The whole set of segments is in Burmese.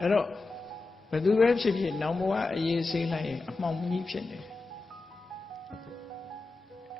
အဲ့တော့ဘယ်သူပဲဖြစ်ဖြစ်နောင်ဘဝအရေးဆေးလိုက်ရင်အမှောင်ကြီးဖြစ်နေတယ်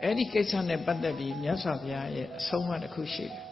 အဲ့ဒီကိစ္စနဲ့ပတ်သက်ပြီးမြတ်စွာဘုရားရဲ့အဆုံးအမတစ်ခုရှိတယ်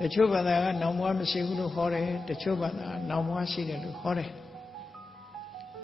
တချို့ဘာသာကနောင်ဘဝမရှိဘူးလို့ဟောတယ်တချို့ဘာသာကနောင်ဘဝရှိတယ်လို့ဟောတယ်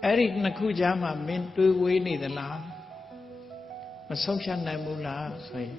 အဲ့ဒီနှစ်ခုကြားမှာမင်းတွေးဝေးနေသလားမဆုံးဖြတ်နိုင်ဘူးလားဆိုရင်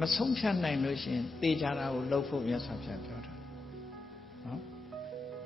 မဆုံးဖြတ်နိုင်လို့ရှိရင်တေချာတာကိုလှုပ်ဖို့မြတ်စွာဘုရားပြောတာနော်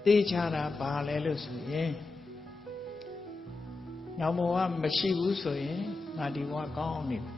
တေချာတာဘာလဲလို့ဆိုရင်နောက်ဘဝမရှိဘူးဆိုရင်ငါဒီဘဝကောင်းအောင်နေမယ်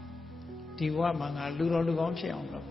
ဒီဘဝမှာငါလူတော်လူကောင်းဖြစ်အောင်လုပ်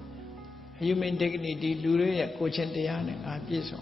human dignity လူတွေရဲ့ကိုယ်ချင်းတရားနဲ့ငါပြည့်စုံ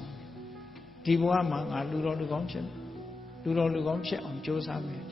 ဒီဘဝမှာငါလူတော်လူကောင်းဖြစ်မယ်လူတော်လူကောင်းဖြစ်အောင်ကြိုးစားမယ်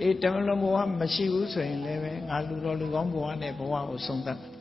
အေးတမလုံးဘဝမရှိဘူးဆိုရင်လည်းပဲငါလူတော်လူကောင်းဘဝနဲ့ဘဝကိုဆုံးသတ်မယ်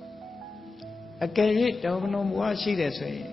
အကယ်၍တမလုံးဘဝရှိတယ်ဆိုရင်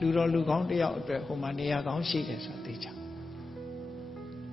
လူတော်လူကောင်းတယောက်အတွက်ဟိုမှာနေရာကောင်းရှိတယ်ဆိုတာသိချ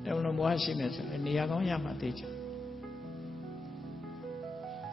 တမလုံးဘဝရှိမယ်ဆိုရင်နေရာကောင်းရမှာသိချ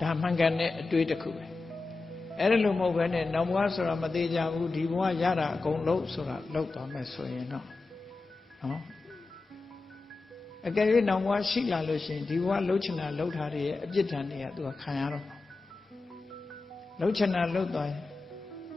ဒါမှန်ကန်တဲ့အတွေ့တစ်ခုပဲအဲ့ဒါလိုမဟုတ်ဘဲနဲ့နောက်ဘဝဆိုတာမသေးကြဘူးဒီဘဝရတာအကုန်လုံးဆိုတာလောက်သွားမယ်ဆိုရင်တော့နော်အကယ်၍နောက်ဘဝရှိလာလို့ရှိရင်ဒီဘဝလှုပ်ချင်တာလှုပ်ထားတဲ့ရဲ့အပြစ်ဒဏ်တွေကသူကခံရတော့မှာလှုပ်ချင်တာလှုပ်သွားရင်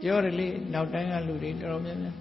ပြောတယ်လေနောက်တိုင်းကလူတွေတော်တော်များများ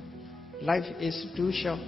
life is too short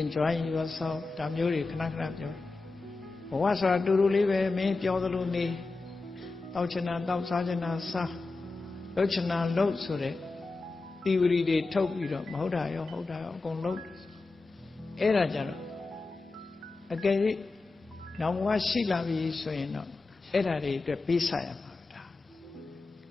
enjoy yourself ဒါမျိုးတွေခဏခဏပြောဘဝဆိုတာတူတူလေးပဲမင်းပြောသလိုနေတောက်ချင်တာတောက်စားချင်တာစားလှုပ်ချင်တာလှုပ်ဆိုတဲ့သီဝရီတွေထုတ်ပြီးတော့မဟုတ်တာရောဟုတ်တာရောအကုန်လှုပ်အဲ့ဒါကြတော့အကယ်၍နောက်ဘဝရှိလာပြီဆိုရင်တော့အဲ့ဒါတွေအတွက်ပေးဆက်ရမှာဒါ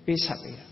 ပေးဆက်ပေးတာ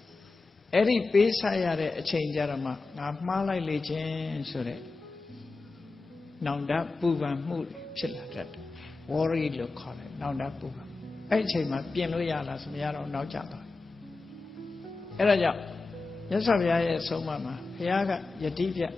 အဲ့ဒီပေးဆက်ရတဲ့အချိန်ကြတော့မှငါမှားလိုက်လေခြင်းဆိုတဲ့နောင်တပူပန်မှုဖြစ်လာတတ်တယ် worry လို့ခေါ်တယ်နောင်တပူပန်အဲ့ဒီအချိန်မှာပြင်လို့ရလားဆိုမရတော့နောက်ကျသွားအဲ့ဒါကြောင့်မြတ်စွာဘုရားရဲ့အဆုံးအမမှာဘုရားကယတိပြတ်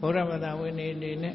ဗုဒ္ဓဘာသာဝင်နေနေနဲ့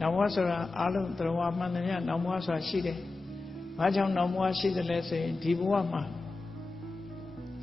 နောက်ဘဝဆိုတာအလုံးသရဝမှန်တယ်ညနောက်ဘဝဆိုတာရှိတယ်။ဘာကြောင့်နောက်ဘဝရှိတယ်လဲဆိုရင်ဒီဘဝမှာ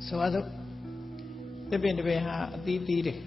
ဆိုတော့ တပင်တပင်ဟာအသီးသီးတယ်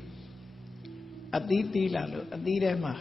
။အသီးသီးလာလို့အသီးထဲမှာ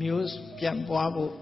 မျိုးပြန်ပွားဖို့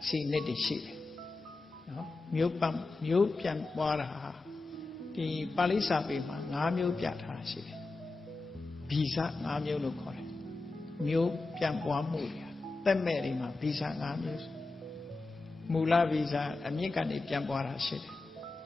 အစီနဲ့တည်းရှိတယ်။နော်မျိုးပမျိုးပြန်ပွားတာဟာဒီပါဠိစာပေမှာ၅မျိုးပြထားတာရှိတယ်။ဗီဇ၅မျိုးလို့ခေါ်တယ်။မျိုးပြန်ပွားမှုတွေတက်မဲ့တွေမှာဗီဇ၅မျိုးမူလဗီဇအမြင့်ကနေပြန်ပွားတာရှိတယ်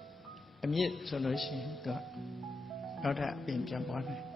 ။အမြင့်ဆိုလို့ရှိရင်သူက နောက်ထပ်အပြင်ပြန်ပွားတယ်။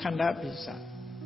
ခန္ဓာဗီဇ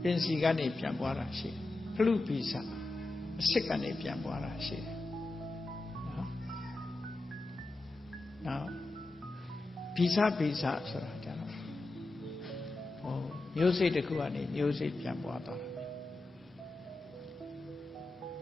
ပင်စီကနေပြန်ပွားတာရှိတယ်။ဖလူဗီဇအစစ်ကနေပြန်ပွားတာရှိတယ်နောက်ဗီဇဗီဇဆိုတာကြတော့ဟိုမျိုးစိတ်တစ်ခုကနေမျိုးစိတ်ပြန်ပွားသွားတာ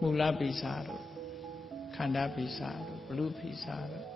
မူလဗီဇတို့ခန္ဓာဗီဇတို့ဘလူဗီဇတို့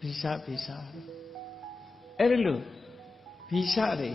ဗီဇဗီဇတို့ အဲ့ဒီလိုဗီဇတွေ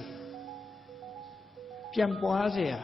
ပြန်ပွားเสีย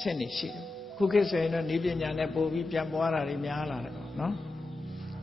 ဆက်နေရှိတယ်ခုခေတ်ဆိုရင်တော့ဤပညာနဲ့ပို့ပြီးပြန်ပွားတာတွေများလာတယ်နော်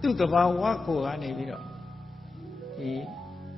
သူ့တဘာဝကိုကနေပြီးတော့ဒီ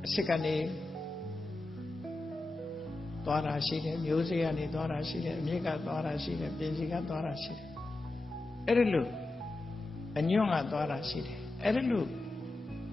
အစစ်ကနေသွားတာရှိတယ်မျိုးစေ့ကနေသွားတာရှိတယ်အမြင့်ကသွားတာရှိတယ်ပြင်စီကသွားတာရှိတယ်အဲ့ဒီလိုအညွန့်ကသွားတာရှိတယ်အဲ့ဒီလို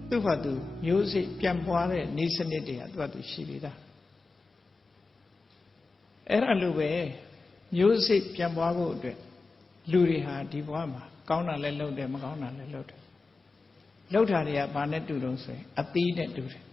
သူ့ဘာသူမျိုးစေ့ပြန်ပွားတဲ့နေစနစ်တွေကသူ့ဘာသူရှိပြီးသားအဲ့ဒါလိုပဲမျိုးစေ့ပြန်ပွားဖို့အတွက်လူတွေဟာဒီဘဝမှာကောင်းတာလည်းလုပ်တယ်မကောင်းတာလည်းလုပ်တယ်လှုပ်တာတွေကဘာနဲ့တူတုံးဆိုရင်အသီးနဲ့တူတယ်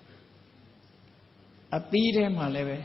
အသီးထဲမှာလည်းပဲ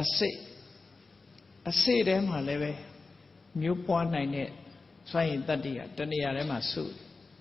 အစိတ်အစိတ်ထဲမှာလည်းပဲမျိုးပွားနိုင်တဲ့စွန့်ရင်တတ္တိကတဏှာထဲမှာစု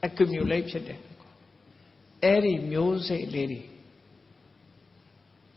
accumulate ဖြစ်တယ် အဲ့ဒီမျိုးစိတ်လေးတွေ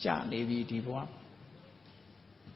ကြာနေပြီဒီဘဝ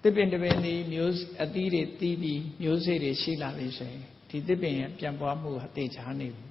သစ်ပင်တစ်ပင်ဒီမျိုးအသီးတွေတီးပြီးမျိုးစိတ်တွေရှိလာပြီဆိုရင်ဒီသစ်ပင်ရဲ့ပြန်ပွားမှုဟာတေချာနေပြီ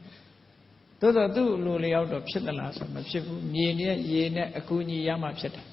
သို့တော့သူ့လိုလျောက်တော့ဖြစ်သလားဆိုမဖြစ်ဘူးမြေနဲ့ရေနဲ့အကူအညီရမှဖြစ်တယ်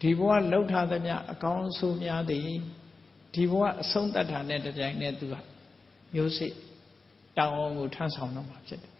ဒီဘဝလှုပ်ထားသမျှအကောင်းဆိုးများသည်ဒီဘဝအဆုံးတတ်တာနဲ့တကြိုင်နဲ့သူကမျိုးစိတောင်းအောင်ကိုထမ်းဆောင်တော့မှာဖြစ်တယ်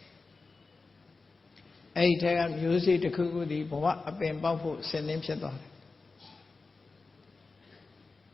အဲ့ဒီထဲကမျိုးစေ့တစ်ခုခုဒီဘဝအပင်ပေါက်ဖို့ဆင်းသင်းဖြစ်သွားတယ်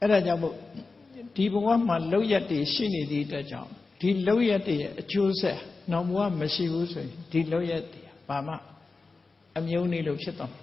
အဲ့ဒါကြောင့်မို့ဒီဘဝမှာလောက်ရက်တွေရှိနေသည့်အတွက်ကြောင့်ဒီလောက်ရက်တွေရဲ့အကျိုးဆက်နောက်ဘဝမရှိဘူးဆိုရင်ဒီလောက်ရက်တွေဘာမှအမြုံနေလို့ဖြစ်သွားတယ်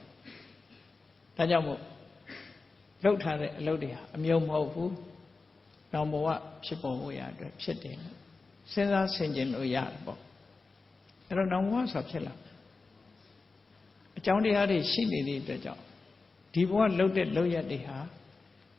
ဒါကြောင့်မို့လှုပ်ထားတဲ့အလုပ်တွေဟာအမြုံမဟုတ်ဘူးနောက်ဘဝဖြစ်ပေါ်ဖို့ရအတွက်ဖြစ်တယ်စဉ်းစားဆင်ခြင်လို့ရတယ်ပေါ့အဲ့တော့နောက်ဘဝဆိုဖြစ်လာ အကြောင်းတရားတွေရှိနေတဲ့အတွက်ကြောင့်ဒီဘဝလှုပ်တဲ့လှုပ်ရက်တွေဟာ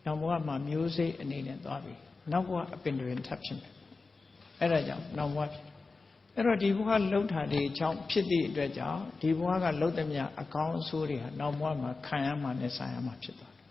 နောက်ဘဝမှာမျိုးစိတ်အနေနဲ့သွားပြီနောက်ဘဝအပင်တွင်ထပ်ဖြစ်မယ်အဲ့ဒါကြောင့်နောက်ဘဝဖြစ်အဲ့တော့ဒီဘဝလှုပ်တာတွေအကြောင်းဖြစ်သည့်အတွက်ကြောင့်ဒီဘဝကလှုပ်တဲ့မြအကောင်းအဆိုးတွေဟာနောက်ဘဝမှာခံရမှာနဲ့ဆိုင်ရမှာဖြစ်သွားတယ်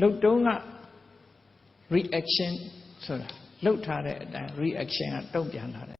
လှုပ်တုံးက reaction ဆိုတာလှုပ်ထားတဲ့အတိုင်း reaction ကတုံ့ပြန်လာတယ်